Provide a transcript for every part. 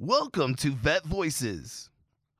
Welcome to Vet Voices,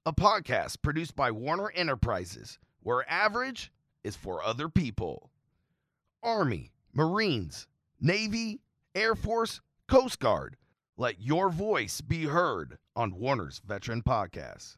a podcast produced by Werner Enterprises, where average is for other people. Army, Marines, Navy, Air Force, Coast Guard, let your voice be heard on Werner's Veteran Podcast.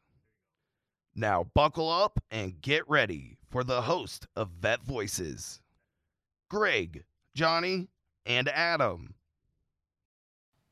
Now, buckle up and get ready for the host of Vet Voices Greg, Johnny, and Adam.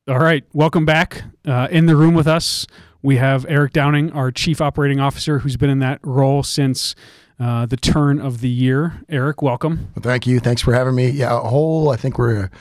All right, welcome back. Uh, in the room with us, we have Eric Downing, our Chief Operating Officer, who's been in that role since uh, the turn of the year. Eric, welcome. Well, thank you. Thanks for having me. Yeah, a whole, I think we're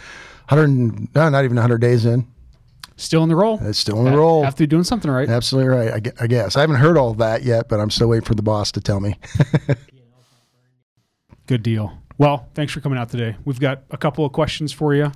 100, no, not even 100 days in. Still in the role. It's still in the role. Have to be doing something right. Absolutely right. I, I guess. I haven't heard all that yet, but I'm still waiting for the boss to tell me. Good deal. Well, thanks for coming out today. We've got a couple of questions for you,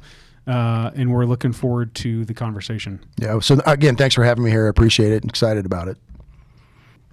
uh, and we're looking forward to the conversation. yeah. So, again, thanks for having me here. I appreciate it. Excited about it.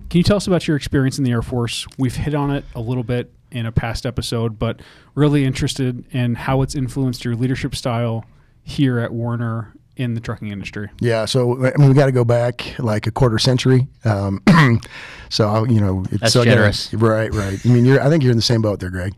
Can you tell us about your experience in the Air Force? We've hit on it a little bit in a past episode, but really interested in how it's influenced your leadership style here at Werner in the trucking industry. Yeah. So, I mean, we got to go back like a quarter century. Um, so, I'll- you know, it's That's so again, generous. Right. Right. I mean, you're, I think you're in the same boat there, Greg.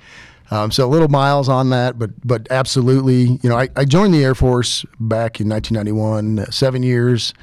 Um, so a little miles on that, but but absolutely, you know, I, I joined the Air Force back in 1991, uh, seven years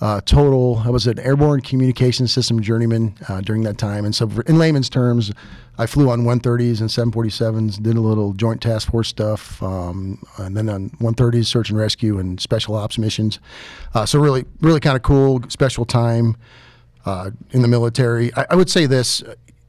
uh, total. I was an airborne communication system journeyman uh, during that time, and so in layman's terms, I flew on 130s and 747s, did a little joint task force stuff, um, and then on 130s search and rescue and special ops missions. Uh, so really, really kind of cool, special time uh, in the military. I, I would say this,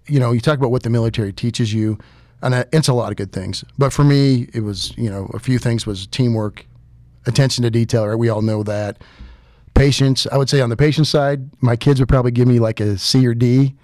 you know, you talk about what the military teaches you, and it's a lot of good things. But for me, it was, you know, a few things was teamwork, attention to detail. Right, we all know that. Patience. I would say on the patience side, my kids would probably give me like a C or D.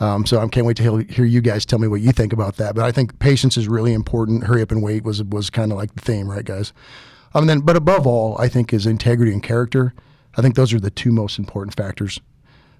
Um, so I can't wait to hear, hear you guys tell me what you think about that. But I think patience is really important. Hurry up and wait was was kind of like the theme, right, guys? Um, then, but above all, I think is integrity and character. I think those are the two most important factors.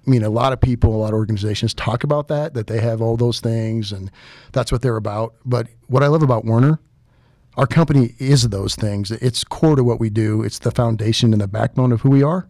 I mean, a lot of people, a lot of organizations talk about that, that they have all those things and that's what they're about. But what I love about Werner, our company is those things. It's core to what we do. It's the foundation and the backbone of who we are.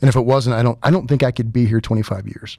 And if it wasn't, I don't, I don't think I could be here 25 years.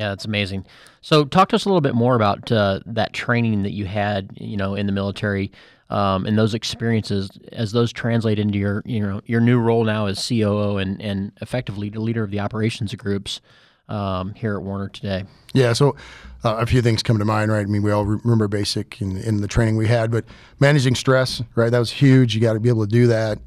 Yeah, that's amazing. So, talk to us a little bit more about uh, that training that you had, you know, in the military, um, and those experiences as those translate into your, you know, your new role now as COO and and effectively the leader of the operations groups um, here at Werner today. Yeah, so uh, a few things come to mind, right? I mean, we all remember basic in, in the training we had, but managing stress, right? That was huge. You got to be able to do that.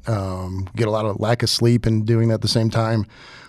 Um, get a lot of lack of sleep and doing that at the same time.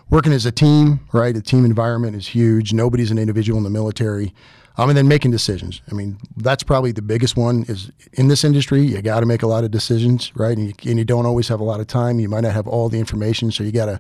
Working as a team, right? A team environment is huge. Nobody's an individual in the military. Um, and then making decisions. I mean, that's probably the biggest one. Is in this industry, you got to make a lot of decisions, right? And you, and you don't always have a lot of time. You might not have all the information, so you got to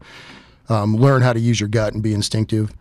um, learn how to use your gut and be instinctive.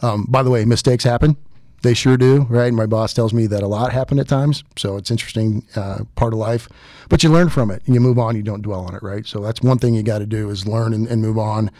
Um, by the way, mistakes happen. They sure do, right? My boss tells me that a lot happen at times, so it's interesting uh, part of life. But you learn from it and you move on. You don't dwell on it, right? So that's one thing you got to do is learn and, and move on.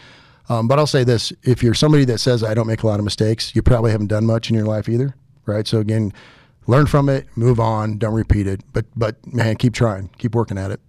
Um, but I'll say this: if you're somebody that says I don't make a lot of mistakes, you probably haven't done much in your life either, right? So again, learn from it, move on, don't repeat it. But but man, keep trying, keep working at it.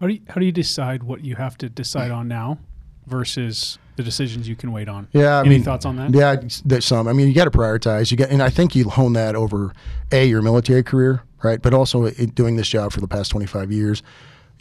How do you, how do you decide what you have to decide on now versus the decisions you can wait on? Yeah. I Any mean, thoughts on that? Yeah, there's some. I mean, you got to prioritize. You get, and I think you hone that over a your military career, right? But also it, doing this job for the past 25 years,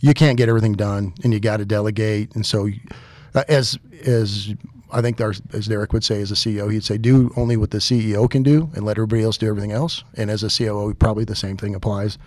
you can't get everything done, and you got to delegate. And so, uh, as as I think our, as Derek would say, as a CEO, he'd say, do only what the CEO can do, and let everybody else do everything else. And as a COO, probably the same thing applies.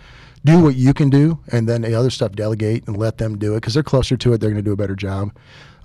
Do what you can do, and then the other stuff delegate and let them do it because they're closer to it. They're going to do a better job.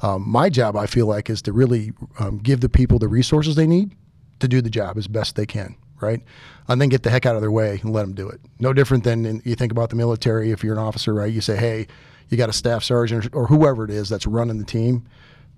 Um, my job, I feel like, is to really um, give the people the resources they need to do the job as best they can, right? And then get the heck out of their way and let them do it. No different than in, you think about the military. If you're an officer, right, you say, hey, you got a staff sergeant or whoever it is that's running the team,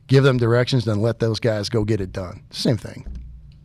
give them directions, then let those guys go get it done. Same thing.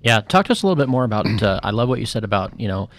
Yeah, talk to us a little bit more about. Uh, I love what you said about you know,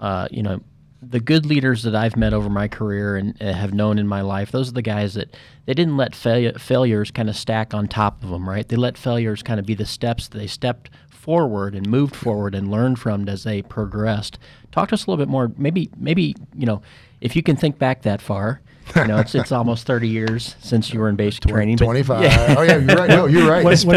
uh, you know, the good leaders that I've met over my career and uh, have known in my life. Those are the guys that they didn't let fail- failures kind of stack on top of them, right? They let failures kind of be the steps that they stepped forward and moved forward and learned from as they progressed. Talk to us a little bit more. Maybe, maybe you know, if you can think back that far, You know, it's it's almost 30 years since you were in basic training. but- 25. Oh, yeah, you're right. No, you're right. What, It's what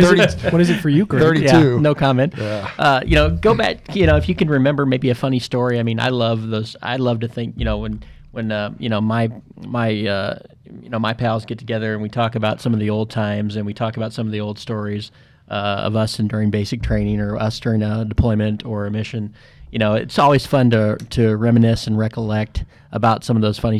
is 30 it, what is it for you, Greg? 30 Yeah, 32. no comment. Yeah. Uh, you know, go back. You know, if you can remember maybe a funny story. I mean, I love those. I love to think. You know, when when uh, you know my my uh, you know my pals get together and we talk about some of the old times and we talk about some of the old stories uh, Uh, of us and during basic training or us during a deployment or a mission. You know, it's always fun to to reminisce and recollect about some of those funny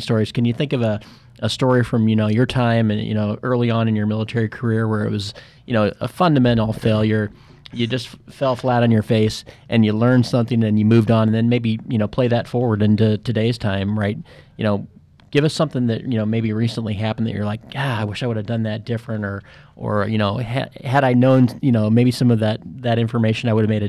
stories. Can you think of a a story from you know your time and you know early on in your military career where it was you know a fundamental failure you just fell flat on your face and you learned something and you moved on and then maybe you know play that forward into today's time right you know give us something that you know maybe recently happened that you're like ah i wish i would have done that different or or you know ha- had i known you know maybe some of that that information i would have made a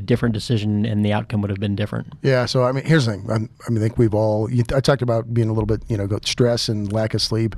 different decision and the outcome would have been different Yeah, so I mean, here's the thing. I'm, I mean, I think we've all. You, I talked about being a little bit, you know, stress and lack of sleep.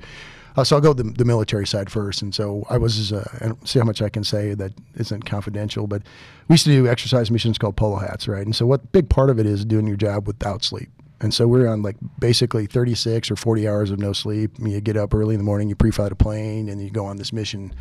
Uh, so I'll go the, the military side first. And so I was, uh, and see how much I can say that isn't confidential, but we used to do exercise missions called polo hats, right? And so what big part of it is doing your job without sleep. And so we're on like basically 36 or 40 hours of no sleep. You get up early in the morning, you pre-flight a plane, and you go on this mission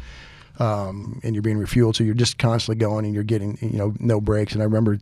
um, and you're being refueled. So you're just constantly going and you're getting, you know, no breaks. And I remember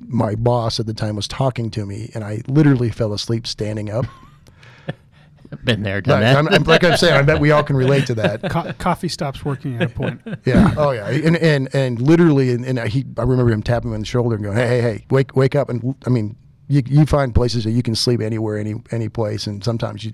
my boss at the time was talking to me, and I literally fell asleep standing up. been there done Like that I'm, I'm- like I'm saying, I bet we all can relate to that. Co- coffee stops working at a point. Yeah. Oh yeah. And and and literally, and, and he, I remember him tapping me on the shoulder and going, "Hey, hey, hey, wake, wake up!" And I mean, you, you find places that you can sleep anywhere, any any place, and sometimes you,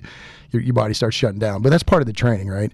your, your body starts shutting down. But that's part of the training, right?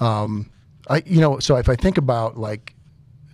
Um, I, you know, so if I think about like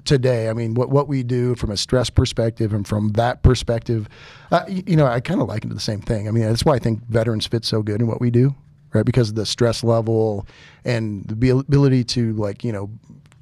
today, I mean, what what we do from a stress perspective and from that perspective, uh, you, you know, I kind of liken to the same thing. I mean, that's why I think veterans fit so good in what we do, right? Because of the stress level and the ability to like, you know,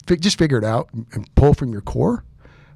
fi- just figure it out and pull from your core.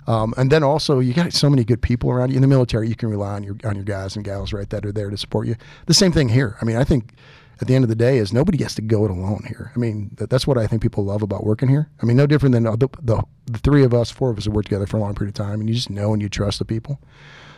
Um, and then also, you got so many good people around you in the military. You can rely on your on your guys and gals, right, that are there to support you. The same thing here. I mean, I think at the end of the day is nobody has to go it alone here. I mean, that, that's what I think people love about working here. I mean, no different than the, the, the three of us, four of us have worked together for a long period of time, and you just know and you trust the people.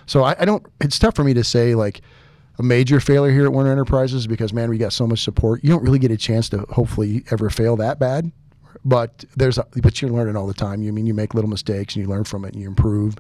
So I, I don't. It's tough for me to say like a major failure here at Werner Enterprises because man, we got so much support. You don't really get a chance to hopefully ever fail that bad. But there's a, but you're learning all the time. You I mean you make little mistakes and you learn from it and you improve.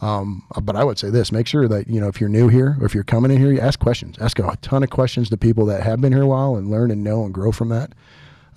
Um, but I would say this: make sure that you know if you're new here or if you're coming in here, you ask questions. Ask a ton of questions to people that have been here a while and learn and know and grow from that.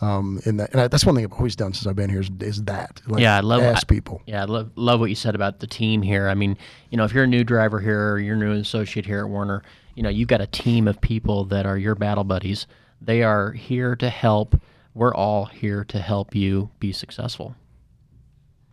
Um, and that, and I, that's one thing I've always done since I've been here is, is that. Like, Yeah, I love- ask people. Yeah, I love, love what you said about the team here. I mean, you know, if you're a new driver here or you're a new associate here at Werner, you know, you've got a team of people that are your battle buddies. They are here to help. We're all here to help you be successful.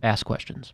Ask questions.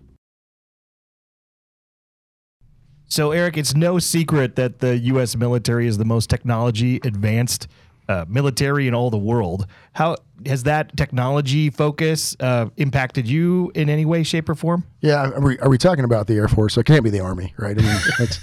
So, Eric, it's no secret that the U.S. military is the most technology advanced uh, military in all the world. How has that technology focus uh, impacted you in any way, shape, or form? Yeah, are we, are we talking about the Air Force? So it can't be the Army, right? I mean, that's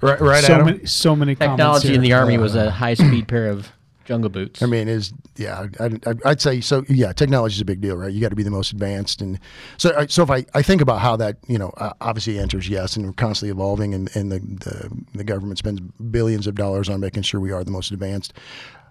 right, right, so Adam? many, so many comments Technology here. in the Army was a high speed pair of jungle boots. I mean, is yeah, I, I, I'd say so. Yeah, technology is a big deal, right? You got to be the most advanced, and so so if I, I think about how that, you know, obviously answers yes, and we're constantly evolving, and, and the, the the government spends billions of dollars on making sure we are the most advanced.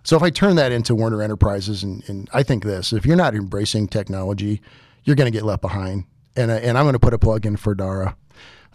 So if I turn that into Werner Enterprises, and, and I think this, if you're not embracing technology, you're going to get left behind. And and I'm going to put a plug in for Daragh,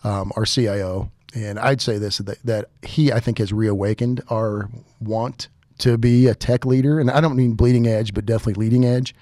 um, our CIO, and I'd say this that, that he I think has reawakened our want to be a tech leader, and I don't mean bleeding edge, but definitely leading edge.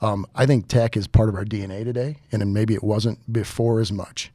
Um, I think tech is part of our DNA today, and maybe it wasn't before as much.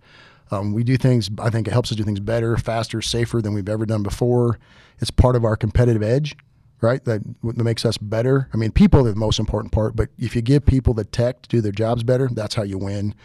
Um, we do things. I think it helps us do things better, faster, safer than we've ever done before. It's part of our competitive edge, right? That, that makes us better. I mean, people are the most important part, but if you give people the tech to do their jobs better, that's how you win.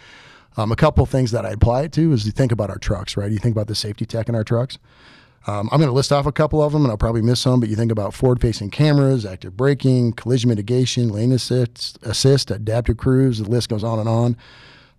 Um, a couple things that I apply it to is you think about our trucks, right? You think about the safety tech in our trucks. Um, I'm going to list off a couple of them, and I'll probably miss some. But you think about forward-facing cameras, active braking, collision mitigation, lane assist, assist, adaptive cruise. The list goes on and on.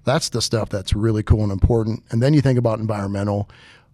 That's the stuff that's really cool and important. And then you think about environmental.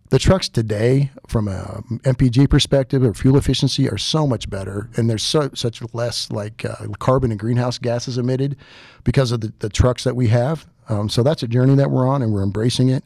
The trucks today, from a MPG perspective or fuel efficiency, are so much better, and there's so, such less like uh, carbon and greenhouse gases emitted because of the, the trucks that we have. Um, so that's a journey that we're on, and we're embracing it.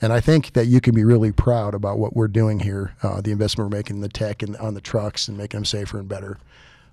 And I think that you can be really proud about what we're doing here, uh, the investment we're making in the tech and on the trucks and making them safer and better,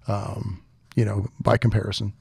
um, you know, by comparison.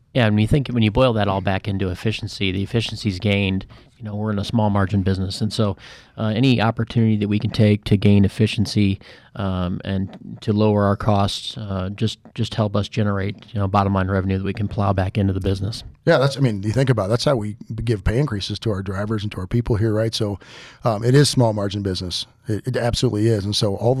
Yeah, and when you think when you boil that all back into efficiency, the efficiencies gained. You know, we're in a small margin business, and so uh, any opportunity that we can take to gain efficiency um, and to lower our costs uh, just just help us generate you know bottom line revenue that we can plow back into the business. Yeah, that's. I mean, you think about it, that's how we give pay increases to our drivers and to our people here, right? So, um, it is small margin business. It, it absolutely is, and so all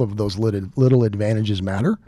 of those little, little advantages matter,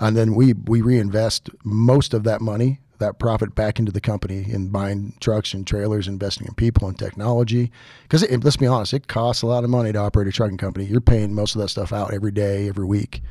and then we we reinvest most of that money that profit back into the company in buying trucks and trailers, investing in people and technology. Because let's be honest, it costs a lot of money to operate a trucking company. You're paying most of that stuff out every day, every week,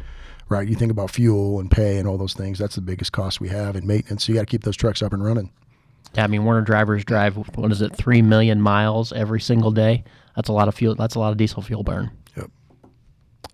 right? You think about fuel and pay and all those things. That's the biggest cost we have in maintenance. So you got to keep those trucks up and running. Yeah, I mean Werner drivers drive what is it, three million miles every single day. That's a lot of fuel. That's a lot of diesel fuel burn. Yep.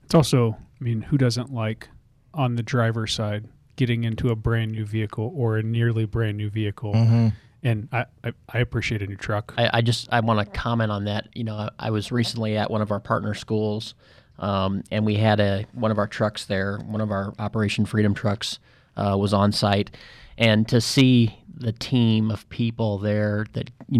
It's also, I mean, who doesn't like on the driver's side getting into a brand new vehicle or a nearly brand new vehicle. Mm-hmm. And I, I, I, appreciate a new truck. I, I just I want to comment on that. You know, I, I, was recently at one of our partner schools, um, and we had a one of our trucks there. One of our Operation Freedom trucks uh, was on site, and to see the team of people there that you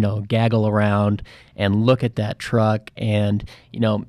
know gaggle around and look at that truck and you know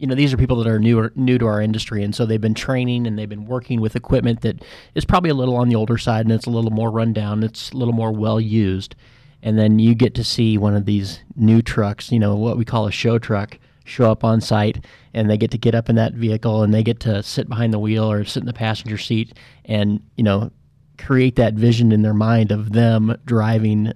you know these are people that are new new to our industry, and so they've been training and they've been working with equipment that is probably a little on the older side, and it's a little more rundown, it's a little more well used, and then you get to see one of these new trucks, you know what we call a show truck, show up on site, and they get to get up in that vehicle and they get to sit behind the wheel or sit in the passenger seat, and you know create that vision in their mind of them driving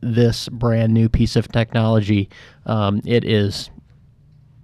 this brand new piece of technology. Um, it is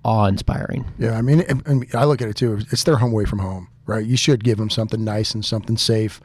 awe inspiring. Yeah, I mean, and, and I look at it too. It's their home away from home, right? You should give them something nice and something safe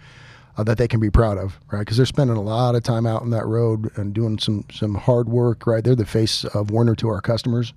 uh, that they can be proud of, right? Because they're spending a lot of time out on that road and doing some some hard work, right? They're the face of Werner to our customers.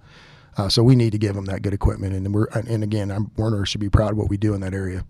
Uh, so we need to give them that good equipment, and we're and again, I'm, Werner should be proud of what we do in that area.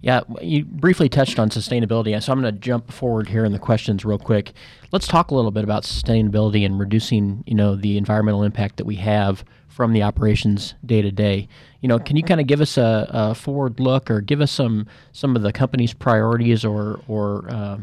Yeah, you briefly touched on sustainability, so I'm going to jump forward here in the questions real quick. Let's talk a little bit about sustainability and reducing, you know, the environmental impact that we have from the operations day to day. You know, can you kind of give us a, a, forward look or give us some some of the company's priorities or or uh,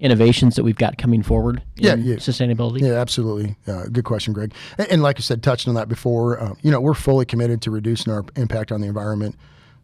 innovations that we've got coming forward yeah, yeah. sustainability? Yeah, absolutely. Uh, good question, Greg. And, and, like I said, touched on that before. Uh, you know, we're fully committed to reducing our impact on the environment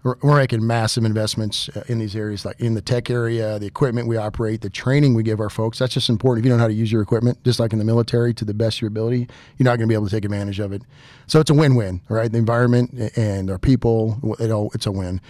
we're, we're making massive investments uh, in these areas, like in the tech area, the equipment we operate, the training we give our folks. That's just important. If you don't know how to use your equipment, just like in the military, to the best of your ability, you're not going to be able to take advantage of it. So it's a win-win, right? The environment and our people, it all, it's a win.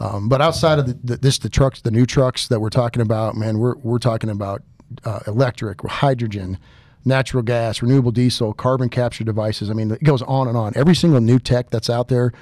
Um, but outside of the, the, this, the trucks, the new trucks that we're talking about, man, we're we're talking about uh, electric, hydrogen, natural gas, renewable diesel, carbon capture devices. I mean, it goes on and on. Every single new tech that's out there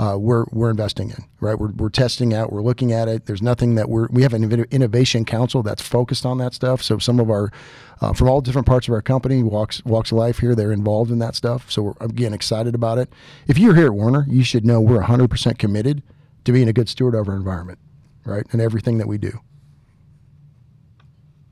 uh, we're we're investing in. Right, we're, we're testing out. We're looking at it. There's nothing that we're we have an innovation council that's focused on that stuff. So some of our uh, from all different parts of our company walks walks of life here, they're involved in that stuff. So we're again excited about it. If you're here at Werner, you should know we're 100% committed to being a good steward of our environment, right, and everything that we do.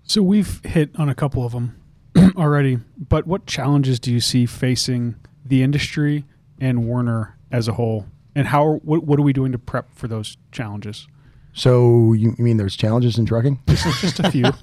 So we've hit on a couple of them already, but what challenges do you see facing the industry and Werner as a whole and how what, what are we doing to prep for those challenges? So you, you mean there's challenges in trucking? Just a few.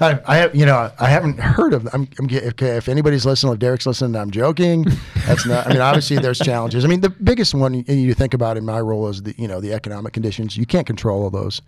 I, I, have, you know, I haven't heard of. I'm, I'm okay, if anybody's listening, if Derek's listening, I'm joking. That's not. I mean, obviously there's challenges. I mean, the biggest one you think about in my role is the, you know, the economic conditions. You can't control all those.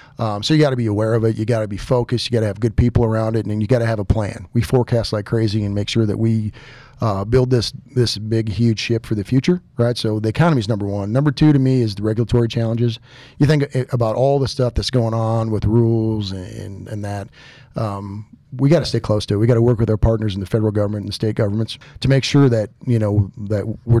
Um, so you got to be aware of it. You got to be focused. You got to have good people around it, and you got to have a plan. We forecast like crazy and make sure that we uh, build this this big huge ship for the future, right? So the economy is number one. Number two to me is the regulatory challenges. You think about all the stuff that's going on with rules and and that. Um, we got to stay close to it. We got to work with our partners in the federal government and the state governments to make sure that you know that we're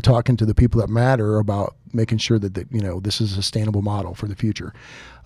talking to the people that matter about making sure that the, you know this is a sustainable model for the future.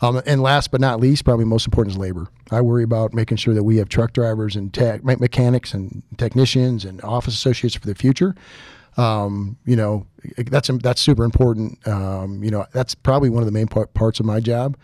Um, and last but not least, probably most important is labor. I worry about making sure that we have truck drivers and tech mechanics and technicians and office associates for the future. Um, you know, that's that's super important. Um, you know, that's probably one of the main parts of my job.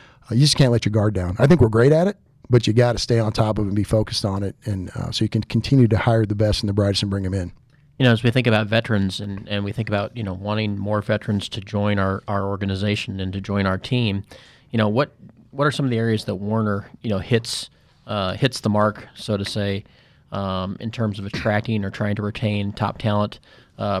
Uh, you just can't let your guard down. I think we're great at it, but you got to stay on top of it and be focused on it, and uh, so you can continue to hire the best and the brightest and bring them in. you know, as we think about veterans and, and we think about, you know, wanting more veterans to join our, our organization and to join our team, you know, what what are some of the areas that Werner you know, hits uh, hits the mark, so to say, um, in terms of attracting or trying to retain top talent, uh,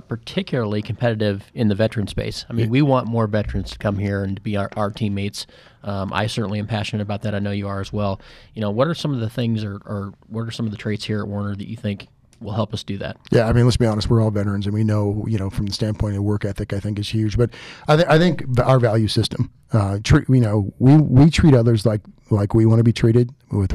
particularly competitive in the veteran space. I mean, we want more veterans to come here and to be our, our teammates. Um, I certainly am passionate about that. I know you are as well. You know, what are some of the things or, or what are some of the traits here at Werner that you think will help us do that. Yeah, I mean, let's be honest, we're all veterans, and we know, you know, from the standpoint of work ethic, I think is huge. But I, th- I think our value system, uh, you know, we we treat others like like we want to be treated with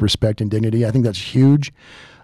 respect and dignity. I think that's huge.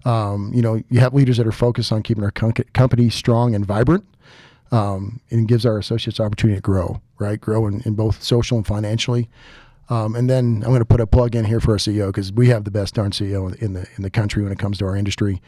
Um, you know, you have leaders that are focused on keeping our com- company strong and vibrant. Um, and gives our associates opportunity to grow, right? Grow in, in both social and financially. Um, and then I'm going to put a plug in here for our CEO because we have the best darn CEO in the in the country when it comes to our industry.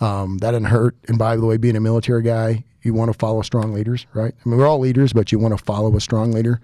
Um, that didn't hurt. And by the way, being a military guy, you want to follow strong leaders, right? I mean, we're all leaders, but you want to follow a strong leader.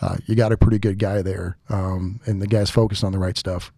Uh, you got a pretty good guy there, um, and the guy's focused on the right stuff.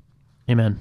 Amen.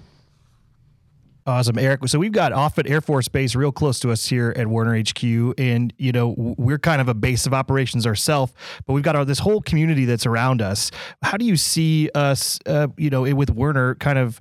Awesome, Eric. So we've got Offutt Air Force Base real close to us here at Werner HQ, and you know we're kind of a base of operations ourselves, but we've got our, this whole community that's around us. How do you see us, uh, you know, with Werner, kind of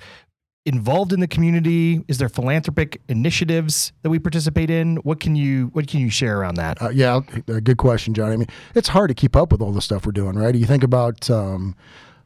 involved in the community? Is there philanthropic initiatives that we participate in? What can you what can you share around that? Uh, yeah, good question, Johnny. I mean, it's hard to keep up with all the stuff we're doing, right? You think about um,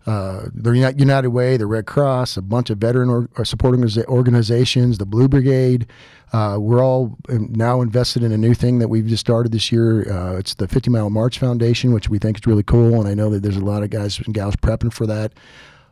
uh, the United Way, the Red Cross, a bunch of veteran or, or supporting organizations, the Blue Brigade. Uh, we're all now invested in a new thing that we've just started this year. Uh, it's the 50 Mile March Foundation, which we think is really cool, and I know that there's a lot of guys and gals prepping for that.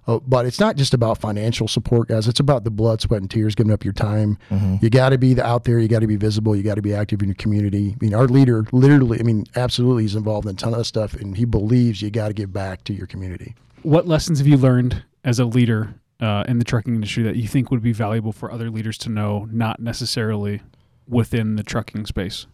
Uh, but it's not just about financial support, guys. It's about the blood, sweat, and tears, giving up your time. Mm-hmm. You got to be out there. You got to be visible. You got to be active in your community. I mean, our leader, literally, I mean, absolutely, is involved in a ton of stuff, and he believes you got to give back to your community. What lessons have you learned as a leader uh, in the trucking industry that you think would be valuable for other leaders to know, not necessarily within the trucking space?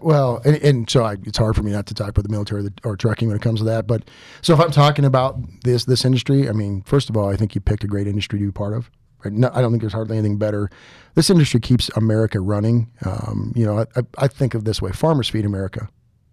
Well, and, and so I, it's hard for me not to talk about the military or trucking when it comes to that. But so if I'm talking about this this industry, I mean, first of all, I think you picked a great industry to be part of. Right? No, I don't think there's hardly anything better. This industry keeps America running. Um, you know, I, I, think of this way: farmers feed America,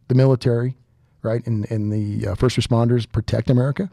the military, right, and and the uh, first responders protect America.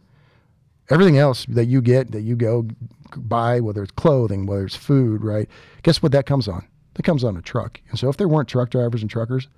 Everything else that you get, that you go buy, whether it's clothing, whether it's food, right? Guess what that comes on? that comes on a truck. And so if there weren't truck drivers and truckers,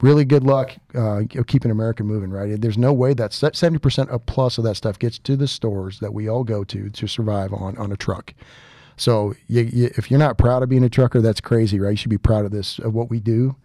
really good luck uh, keeping America moving, right? There's no way that 70% of plus of that stuff gets to the stores that we all go to to survive on on a truck. So you, you, if you're not proud of being a trucker, that's crazy, right? You should be proud of this, of what we do.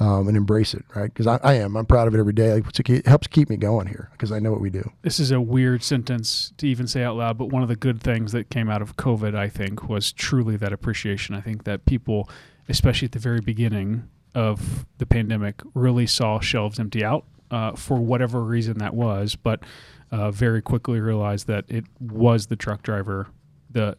Um, and embrace it, right? Because I, I, am. I'm proud of it every day. It helps keep me going here because I know what we do. This is a weird sentence to even say out loud, but one of the good things that came out of COVID, I think, was truly that appreciation. I think that people, especially at the very beginning of the pandemic, really saw shelves empty out uh, for whatever reason that was, but uh, very quickly realized that it was the truck driver, the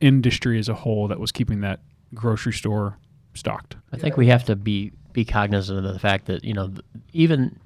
industry as a whole, that was keeping that grocery store stocked. I think we have to be be cognizant of the fact that you know even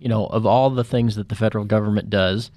you know of all the things that the federal government does,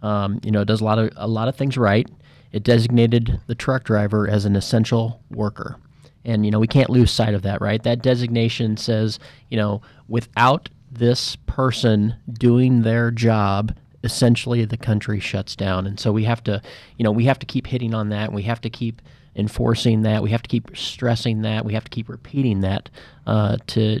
um, you know, it does a lot of a lot of things right. It designated the truck driver as an essential worker. And you know we can't lose sight of that, right? That designation says, you know, without this person doing their job, essentially the country shuts down. And so we have to, you know, we have to keep hitting on that. We have to keep enforcing that. We have to keep stressing that. We have to keep repeating that uh, to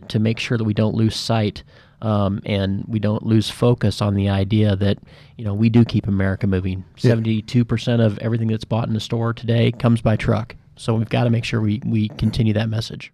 to make sure that we don't lose sight um, and we don't lose focus on the idea that you know we do keep America moving. Seventy-two percent of everything that's bought in the store today comes by truck. So we've got to make sure we we continue that message.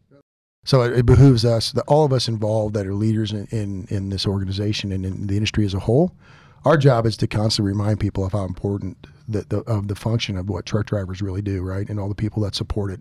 So it, it behooves us, that all of us involved that are leaders in, in, in this organization and in the industry as a whole, our job is to constantly remind people of how important the, the, of the function of what truck drivers really do, right, and all the people that support it.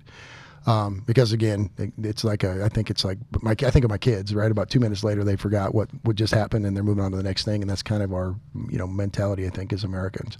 Um, because again, it, it's like a, I think it's like my, I think of my kids, right? About two minutes later, they forgot what what just happened, and they're moving on to the next thing, and that's kind of our, you know, mentality. I think as Americans.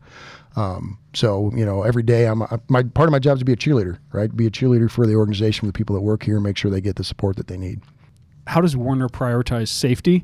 Um, so you know, every day I'm I, my part of my job is to be a cheerleader, right? Be a cheerleader for the organization, for the people that work here, make sure they get the support that they need. How does Werner prioritize safety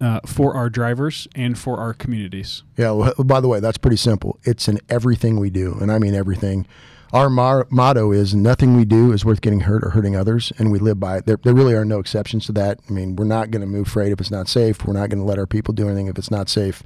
uh, for our drivers and for our communities. Yeah. Well, by the way, that's pretty simple. It's in everything we do, and I mean everything. our mar- motto is nothing we do is worth getting hurt or hurting others, and we live by it. There, there really are no exceptions to that. I mean, we're not going to move freight if it's not safe. We're not going to let our people do anything if it's not safe.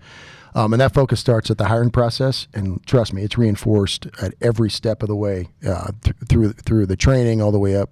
Um, and that focus starts at the hiring process, and trust me, it's reinforced at every step of the way uh, th- through through the training all the way up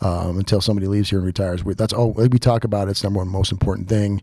um, until somebody leaves here and retires. We, that's all we talk about. It's number one most important thing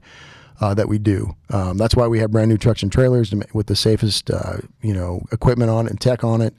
uh, that we do. Um, that's why we have brand new trucks and trailers with the safest uh, you know equipment on it and tech on it.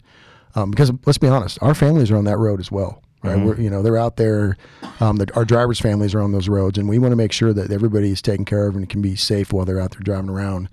Um, because let's be honest, our families are on that road as well. Right, we're, you know they're out there. Um, the, our drivers' families are on those roads, and we want to make sure that everybody is taken care of and can be safe while they're out there driving around.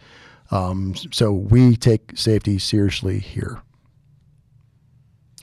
Um, so we take safety seriously here.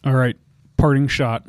All right, parting shot.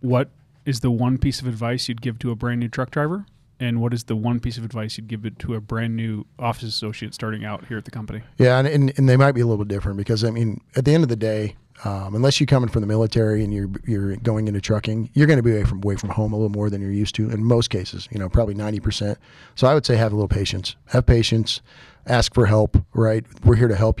What is the one piece of advice you'd give to a brand new truck driver? And what is the one piece of advice you'd give it to a brand new office associate starting out here at the company? Yeah, and, and, and they might be a little bit different because I mean, at the end of the day, um, unless you're coming from the military and you're you're going into trucking, you're going to be away from away from home a little more than you're used to in most cases. You know, probably ninety percent. So I would say have a little patience. Have patience. Ask for help. Right, we're here to help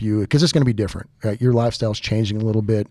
you because it's going to be different. Right, your lifestyle's changing a little bit.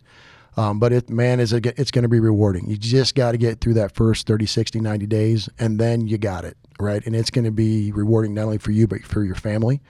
Um, but it, man, is it, it's going to be rewarding. You just got to get through that first 30, 60, 90 days, and then you got it, right? And it's going to be rewarding not only for you, but for your family,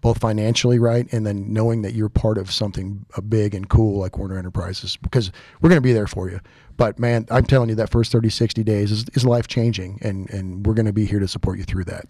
both financially, right? And then knowing that you're part of something uh, big and cool like Werner Enterprises, because we're going to be there for you. But man, I'm telling you, that first 30, 60 days is, is life changing, and, and we're going to be here to support you through that.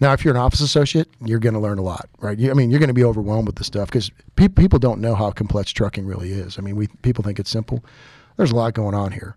Now, if you're an office associate, you're going to learn a lot, right? You, I mean, you're going to be overwhelmed with the stuff because pe- people don't know how complex trucking really is. I mean, we people think it's simple. There's a lot going on here,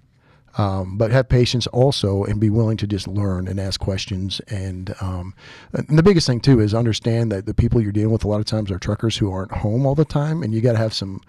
um, but have patience also and be willing to just learn and ask questions. And, um, and the biggest thing too is understand that the people you're dealing with a lot of times are truckers who aren't home all the time, and you got to have some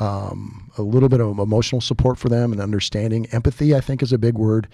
um, a little bit of emotional support for them and understanding. Empathy, I think, is a big word.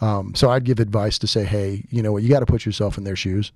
Um, so I'd give advice to say, hey, you know what, you got to put yourself in their shoes,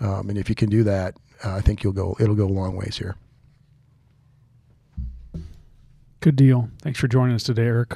um, and if you can do that, uh, I think you'll go. It'll go a long ways here. Good deal. Thanks for joining us today, Eric.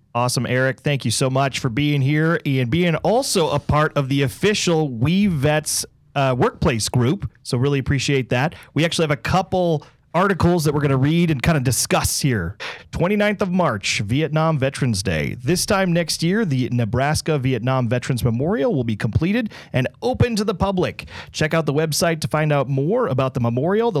Awesome, Eric. Thank you so much for being here and being also a part of the official We Vets uh, workplace group. So, really appreciate that. We actually have a couple articles that we're going to read and kind of discuss here. 29th of March, Vietnam Veterans Day. This time next year, the Nebraska Vietnam Veterans Memorial will be completed and open to the public. Check out the website to find out more about the memorial. The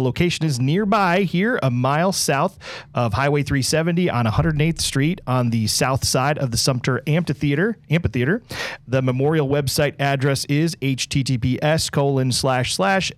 location is nearby here, a mile south of Highway 370 on 108th Street on the south side of the Sumtur Amphitheater. Amphitheater. The memorial website address is https colon slash slash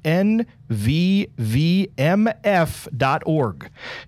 nvvmf.org.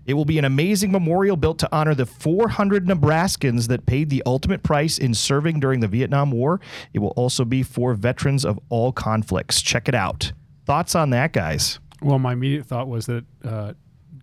It will be an amazing memorial built to honor the 400 Nebraskans that paid the ultimate price in serving during the Vietnam War. It will also be for veterans of all conflicts. Check it out. Thoughts on that, guys? Well, my immediate thought was that uh,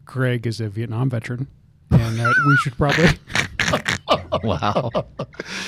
Greg is a Vietnam veteran, and that we should probably. Wow.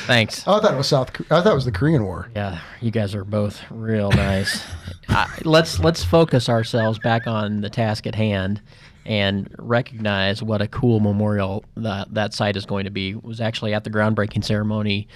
Thanks. I thought it was South. I thought it was the Korean War. Yeah, you guys are both real nice. I, let's let's focus ourselves back on the task at hand and recognize what a cool memorial that that site is going to be. It was actually at the groundbreaking ceremony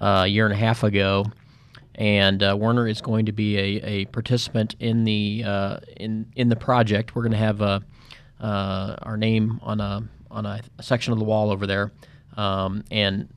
uh, a year and a half ago, and uh, Werner is going to be a, a participant in the uh, in in the project. We're going to have uh, uh, our name on a on a, section of the wall over there, um, and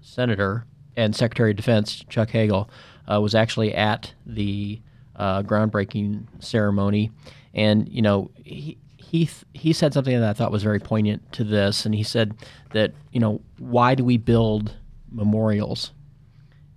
Senator and Secretary of Defense Chuck Hagel uh, was actually at the uh, groundbreaking ceremony, and you know he he th- he said something that I thought was very poignant to this, and he said that you know why do we build memorials,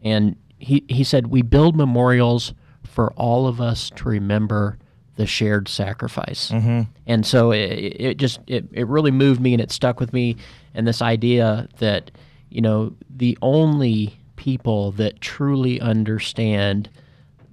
and he he said we build memorials for all of us to remember the shared sacrifice. And so it, it just it, it really moved me and it stuck with me and this idea that you know the only people that truly understand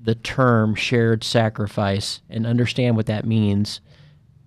the term shared sacrifice and understand what that means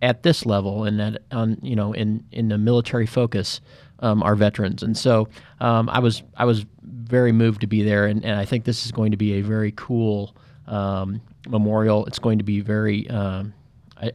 at this level and that on you know in in the military focus um, are veterans. And so um, I was I was very moved to be there and, and I think this is going to be a very cool um, memorial. It's going to be very um,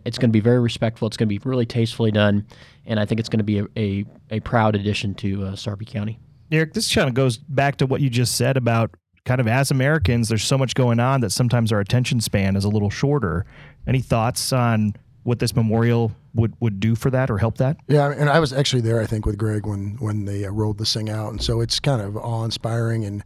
it's going to be very respectful it's going to be really tastefully done and I think it's going to be a, a, a proud addition to uh, Sarpy County Eric, this kind of goes back to what you just said about kind of as Americans, there's so much going on that sometimes our attention span is a little shorter. Any thoughts on what this memorial would would do for that or help that? Yeah, and I was actually there, I think, with Greg when when they uh, rolled this thing out, and so it's kind of awe-inspiring and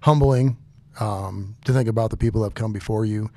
humbling um, to think about the people that have come before you.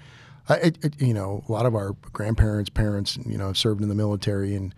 Uh, it, it, you know, a lot of our grandparents, parents, you know, served in the military, and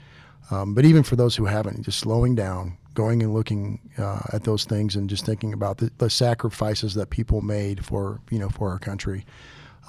um, but even for those who haven't, just slowing down, going and looking uh, at those things, and just thinking about the, the, sacrifices that people made for you know for our country.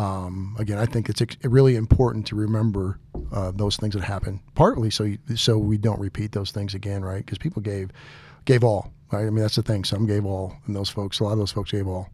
Um, again, I think it's really important to remember uh, those things that happened. Partly so you, so we don't repeat those things again, right? Because people gave gave all. Right? I mean, that's the thing. Some gave all, and those folks, a lot of those folks gave all.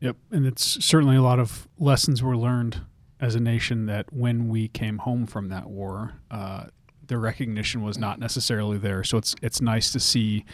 Yep, and it's certainly a lot of lessons were learned as a nation that when we came home from that war, uh, the recognition was not necessarily there. So it's it's nice to see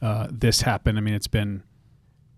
uh, this happen. I mean, it's been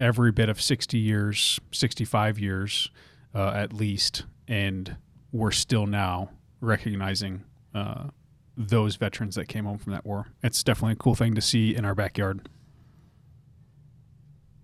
every bit of 60 years, 65 years uh, at least, and we're still now recognizing uh, those veterans that came home from that war. It's definitely a cool thing to see in our backyard.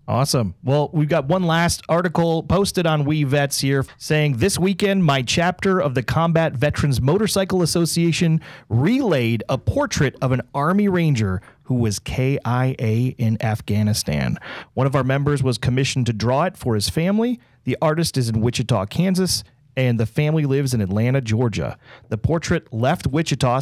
Awesome. Well, we've got one last article posted on We Vets here saying this weekend, my chapter of the Combat Veterans Motorcycle Association relayed a portrait of an Army Ranger who was KIA in Afghanistan. One of our members was commissioned to draw it for his family. The artist is in Wichita, Kansas, and the family lives in Atlanta, Georgia. The portrait left Wichita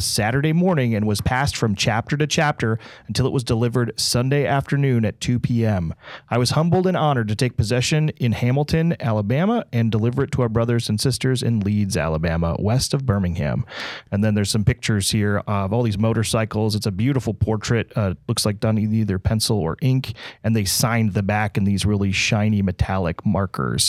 Saturday morning and was passed from chapter to chapter until it was delivered Sunday afternoon at 2 p.m. I was humbled and honored to take possession in Hamilton, Alabama, and deliver it to our brothers and sisters in Leeds, Alabama, west of Birmingham. And then there's some pictures here of all these motorcycles. It's a beautiful portrait. Uh, looks like done either pencil or ink, and they signed the back in these really shiny metallic markers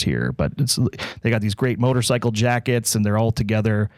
here. But they got these great motorcycles motorcycle jackets and they're all together.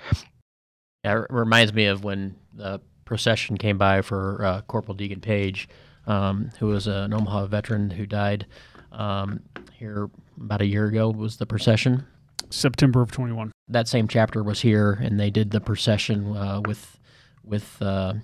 Yeah, it reminds me of when the procession came by for uh, Corporal Daegan Page, um, who was an Omaha veteran who died um, here about a year ago. Was the procession September of 21? That same chapter was here, and they did the procession uh, with with uh,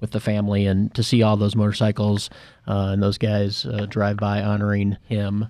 with the family, and to see all those motorcycles uh, and those guys uh, drive by honoring him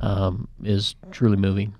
um, is truly moving.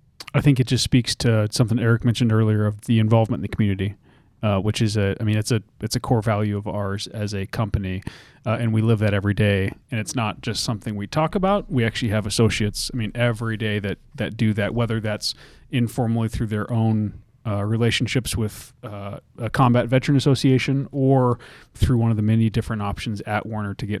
I think it just speaks to something Eric mentioned earlier of the involvement in the community, uh, which is a, I mean, it's a, it's a core value of ours as a company, uh, and we live that every day. And it's not just something we talk about. We actually have associates. I mean, every day that that do that, whether that's informally through their own uh, relationships with uh, a combat veteran association or through one of the many different options at Werner to get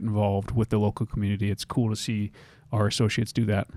involved with the local community. It's cool to see our associates do that.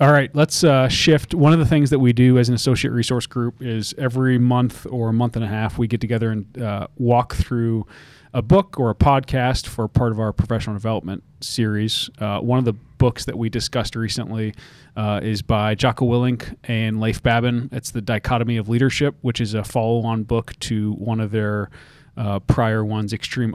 All right, let's uh, shift. One of the things that we do as an associate resource group is every month or a month and a half, we get together and uh, walk through a book or a podcast for part of our professional development series. Uh, one of the books that we discussed recently uh, is by Jocko Willink and Leif Babin. It's The Dichotomy of Leadership, which is a follow on book to one of their uh, prior ones, Extreme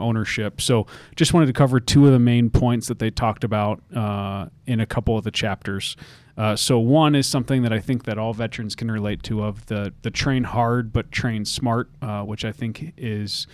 Ownership. So, just wanted to cover two of the main points that they talked about uh, in a couple of the chapters. Uh, so one is something that I think that all veterans can relate to of the the train hard but train smart, uh, which I think is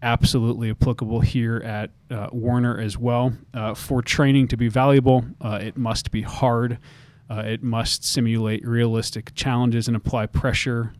absolutely applicable here at uh, Werner as well. Uh, for training to be valuable, uh, it must be hard. Uh, it must simulate realistic challenges and apply pressure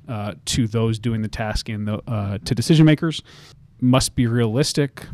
to those doing the task and the, to decision makers. Must be realistic.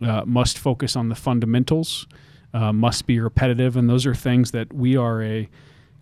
must focus on the fundamentals uh, must be repetitive, and those are things that we are a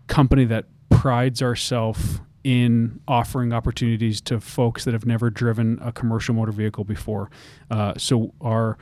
company that prides ourselves in offering opportunities to folks that have never driven a commercial motor vehicle before. Uh, so our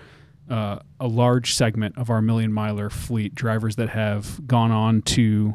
uh, a large segment of our million miler fleet drivers that have gone on to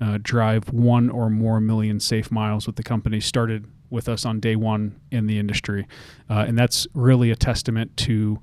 uh, drive one or more million safe miles with the company started with us on day one in the industry, uh, and that's really a testament to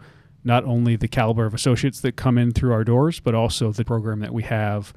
not only the caliber of associates that come in through our doors, but also the program that we have.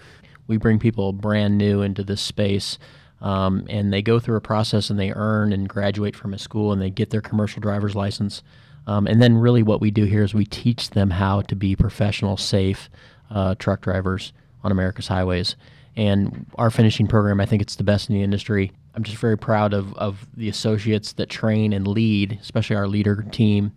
We bring people brand new into this space. Um, and they go through a process and they earn and graduate from a school and they get their commercial driver's license. Um, and then, really, what we do here is we teach them how to be professional, safe uh, truck drivers on America's highways. And our finishing program, I think it's the best in the industry. I'm just very proud of, of the associates that train and lead, especially our leader team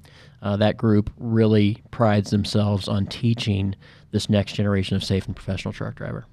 uh, that group really prides themselves on teaching this next generation of safe and professional truck driver.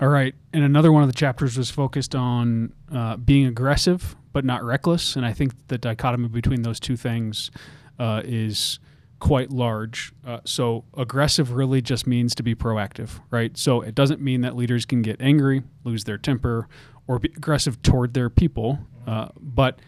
All right. And another one of the chapters was focused on uh, being aggressive, but not reckless. And I think the dichotomy between those two things uh, is quite large. Uh, so aggressive really just means to be proactive, right? So it doesn't mean that leaders can get angry, lose their temper, or be aggressive toward their people, uh, but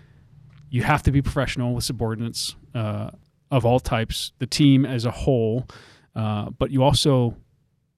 you have to be professional with subordinates uh, of all types, the team as a whole, uh, but you also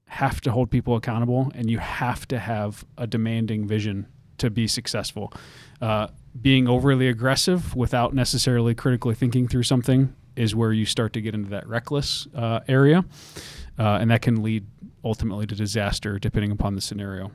have to hold people accountable and you have to have a demanding vision to be successful. Uh, being overly aggressive without necessarily critically thinking through something is where you start to get into that reckless uh, area, uh, and that can lead ultimately to disaster depending upon the scenario.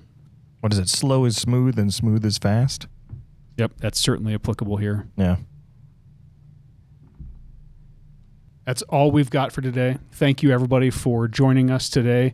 What is it? Slow is smooth and smooth is fast. Yep, that's certainly applicable here. Yeah. That's all we've got for today. Thank you, everybody, for joining us today.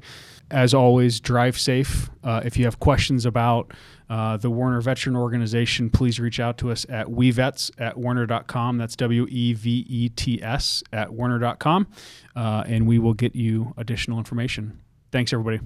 As always, drive safe. Uh, if you have questions about uh, the Werner Veteran Organization, please reach out to us at wevets at werner.com. That's W E V E T S at werner.com. Uh, and we will get you additional information. Thanks, everybody.